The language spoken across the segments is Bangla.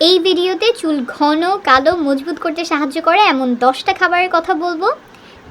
এই ভিডিওতে চুল ঘন, কালো, মজবুত করতে সাহায্য করে এমন দশটা খাবারের কথা বলব।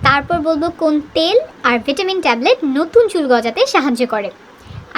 তারপর বলব কোন তেল আর ভিটামিন ট্যাবলেট নতুন চুল গজাতে সাহায্য করে।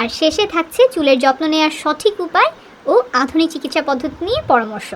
আর শেষে থাকছে চুলের যত্ন নেওয়ার সঠিক উপায় ও আধুনিক চিকিৎসা পদ্ধতি নিয়ে পরামর্শ।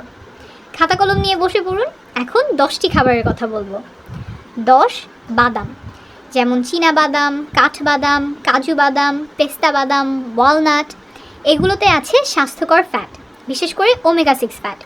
খাতা কলম নিয়ে বসে পড়ুন, এখন দশটি খাবারের কথা বলব। দশ, বাদাম। যেমন চীনা বাদাম কাঠবাদাম কাজু বাদাম পেস্তা বাদাম ওয়ালনাট, এগুলোতে আছে স্বাস্থ্যকর ফ্যাট। বিশেষ করে ওমেগা সিক্স ফ্যাট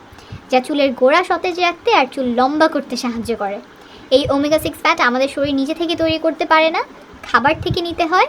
যা চুলের গোড়া সতেজ রাখতে আর চুল লম্বা করতে সাহায্য করে। এই ওমেগা সিক্স ফ্যাট আমাদের শরীর নিজে থেকে তৈরি করতে পারে না, খাবার থেকে নিতে হয়।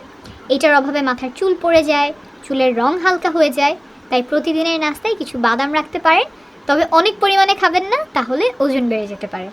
এটার অভাবে মাথার চুল পড়ে যায়, চুলের রং হালকা হয়ে যায়, তাই প্রতিদিনের নাস্তায় কিছু বাদাম রাখতে পারেন। তবে অনেক পরিমাণে খাবেন না, তাহলে ওজন বেড়ে যেতে পারে।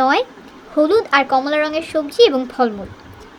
নয়, হলুদ আর কমলা রঙের সবজি এবং ফলমূল,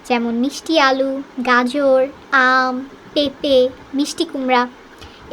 যেমন মিষ্টি আলু, গাজর, আম, পেঁপে, মিষ্টি কুমড়া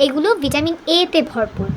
এগুলো ভিটামিন এ তে ভরপুর।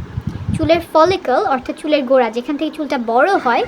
চুলের ফলিকল অর্থাৎ চুলের গোড়া, যেখান থেকে চুলটা বড় হয়,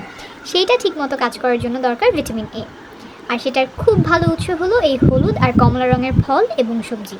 সেইটা ঠিকমতো কাজ করার জন্য দরকার ভিটামিন এ আর সেটার খুব ভালো উৎস হলো এই হলুদ আর কমলা রঙের ফল এবং সবজি।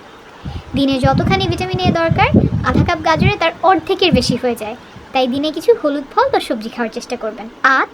দিনে যতখানি ভিটামিন এ দরকার, আধা কাপ গাজরে তার অর্ধেকের বেশি হয়ে যায়। তাই দিনে কিছু হলুদ ফল বা সবজি খাওয়ার চেষ্টা করবেন। আট,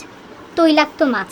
তৈলাক্ত মাছ।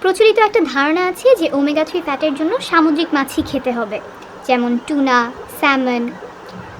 প্রচলিত একটা ধারণা আছে যে ওমেগা থ্রি ফ্যাটের জন্য সামুদ্রিক মাছই খেতে হবে। যেমন টুনা স্যামন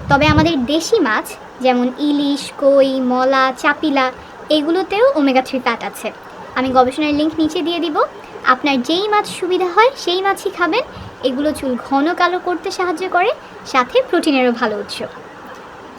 তবে আমাদের দেশি মাছ, যেমন ইলিশ, কই, মলা, চাপিলা, এগুলোতেও ওমেগা থ্রি ফ্যাট আছে। আমি গবেষণার লিঙ্ক নিচে দিয়ে দিব। আপনার যেই মাছ সুবিধা হয়, সেই মাছই খাবেন। এগুলো চুল ঘন কালো করতে সাহায্য করে, সাথে প্রোটিনেরও ভালো উৎস।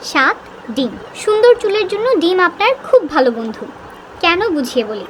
সাত, ডিম। সুন্দর চুলের জন্য ডিম আপনার খুব ভালো বন্ধু। কেন বুঝিয়ে বলি?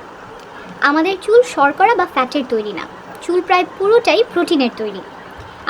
আমাদের চুল শর্করা বা ফ্যাটের তৈরি না। চুল প্রায় পুরোটাই প্রোটিনের তৈরি।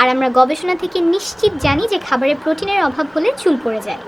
আর আমরা গবেষণা থেকে নিশ্চিত জানি যে খাবারে প্রোটিনের অভাব হলে চুল পড়ে যায়।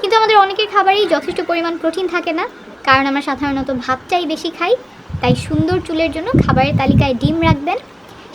কিন্তু আমাদের অনেকের খাবারেই যথেষ্ট পরিমাণ প্রোটিন থাকে না, কারণ আমরা সাধারণত ভাতটাই বেশি খাই, তাই সুন্দর চুলের জন্য খাবারের তালিকায় ডিম রাখবেন।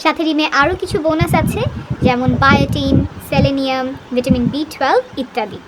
সাথে ডিমে আরও কিছু বোনাস আছে, যেমন biotin, selenium, vitamin B twelve ইত্যাদি।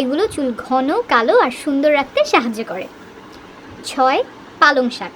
এগুলো চুল ঘন, কালো আর সুন্দর রাখতে সাহায্য করে। ছয়, পালং শাক।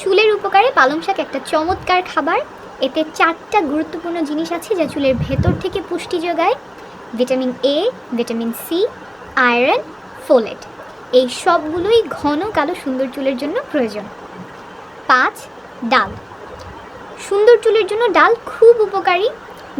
চুলের উপকারে পালং শাক একটা চমৎকার খাবার। এতে চারটা গুরুত্বপূর্ণ জিনিস আছে যা চুলের ভেতর থেকে পুষ্টি যোগায়। Vitamin A vitamin C iron, folate. এই সবগুলোই ঘন কালো সুন্দর চুলের জন্য প্রয়োজন। পাঁচ, ডাল। সুন্দর চুলের জন্য ডাল খুব উপকারী।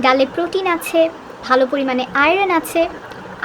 ডালে প্রোটিন আছে, ভালো পরিমাণে আয়রন আছে।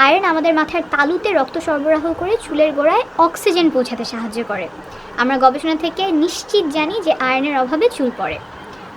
আয়রন আমাদের মাথার তালুতে রক্ত সরবরাহ করে চুলের গোড়ায় অক্সিজেন পৌঁছাতে সাহায্য করে। আমরা গবেষণা থেকে নিশ্চিত জানি যে আয়রনের অভাবে চুল পড়ে।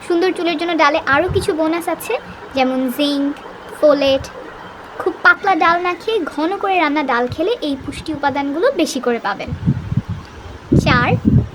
সুন্দর চুলের জন্য ডালে আরও কিছু বোনাস আছে, যেমন জিঙ্ক ফোলেট খুব পাতলা ডাল না খেয়ে ঘন করে রান্না ডাল খেলে এই পুষ্টি উপাদানগুলো বেশি করে পাবেন। চার,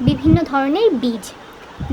বিভিন্ন ধরনের বীজ,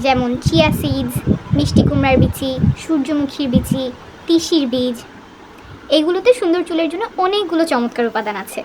যেমন চিয়া সিডস মিষ্টি কুমড়ার বিচি, সূর্যমুখীর বিচি, তিসির বীজ। এগুলোতে সুন্দর চুলের জন্য অনেকগুলো চমৎকার উপাদান আছে।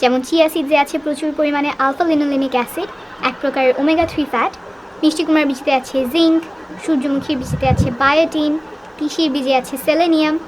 যেমন চিয়া সিডসে আছে প্রচুর পরিমাণে আলফা লিনোলিনিক অ্যাসিড এক প্রকারের ওমেগা থ্রি ফ্যাট মিষ্টি কুমড়ার বীজতে আছে জিঙ্ক, সূর্যমুখীর বীজতে আছে বায়োটিন, তিসির বীজে আছে সেলেনিয়াম।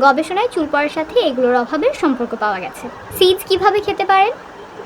গবেষণায় চুল পড়ার সাথে এগুলোর অভাবের সম্পর্ক পাওয়া গেছে। সিডস কীভাবে খেতে পারেন?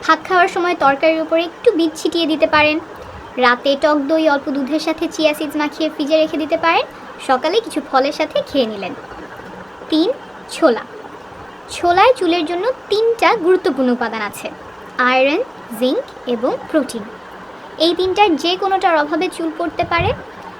ভাত খাওয়ার সময় তরকারির উপরে একটু বীজ ছিটিয়ে দিতে পারেন। রাতে টক দই, অল্প দুধের সাথে চিয়া সিডস মাখিয়ে ফ্রিজে রেখে দিতে পারেন। সকালে কিছু ফলের সাথে খেয়ে নিলেন। তিন, ছোলা। ছোলায় চুলের জন্য তিনটা গুরুত্বপূর্ণ উপাদান আছে। আয়রন, জিঙ্ক এবং প্রোটিন। এই তিনটার যে কোনোটার অভাবে চুল পড়তে পারে,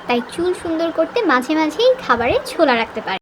তাই চুল সুন্দর করতে মাঝে মাঝেই খাবারে ছোলা রাখতে পারে।